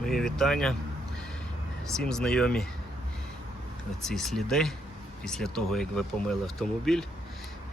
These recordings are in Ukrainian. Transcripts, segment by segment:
Мої вітання. Всім знайомі ці сліди після того, як ви помили автомобіль.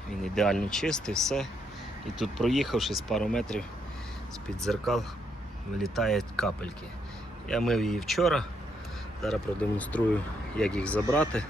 Він ідеально чистий, все. І тут, проїхавши з пару метрів з-під зеркал, вилітають капельки. Я мив її вчора. Зараз продемонструю, як їх забрати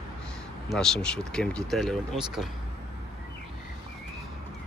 нашим швидким дітелером Оскар.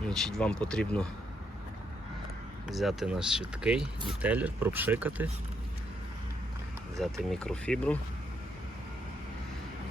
Значить, вам потрібно взяти наш швидкий дітелер, пропшикати, взяти мікрофібру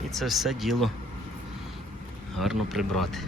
і це все діло гарно прибрати.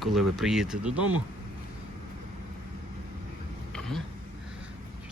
Коли ви приїдете додому, ну,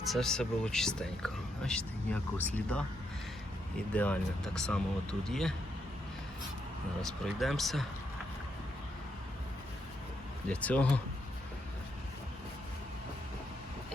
це все було чистенько. Бачите, ніякого сліда. Ідеально так само отут є. Зараз пройдемося. Для цього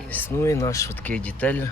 існує наш швидкий дітель,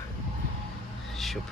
щоб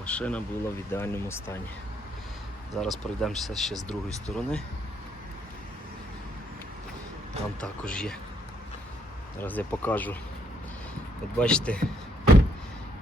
машина була в ідеальному стані. Зараз пройдемося ще з другої сторони. Там також є. Зараз я покажу. От бачите,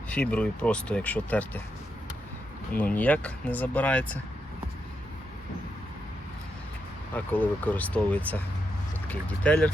фіброю просто, якщо терти, ну ніяк не забирається. А коли використовується такий дітелер,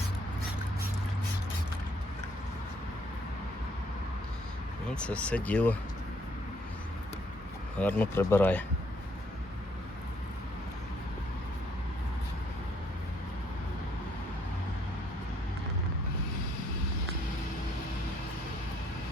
ну це все діло гарно прибирає.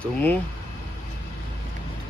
Тому,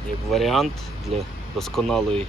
як варіант для досконалої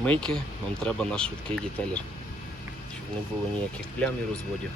мийки, нам треба наш швидкий дітелер, щоб не було ніяких плям і розводів.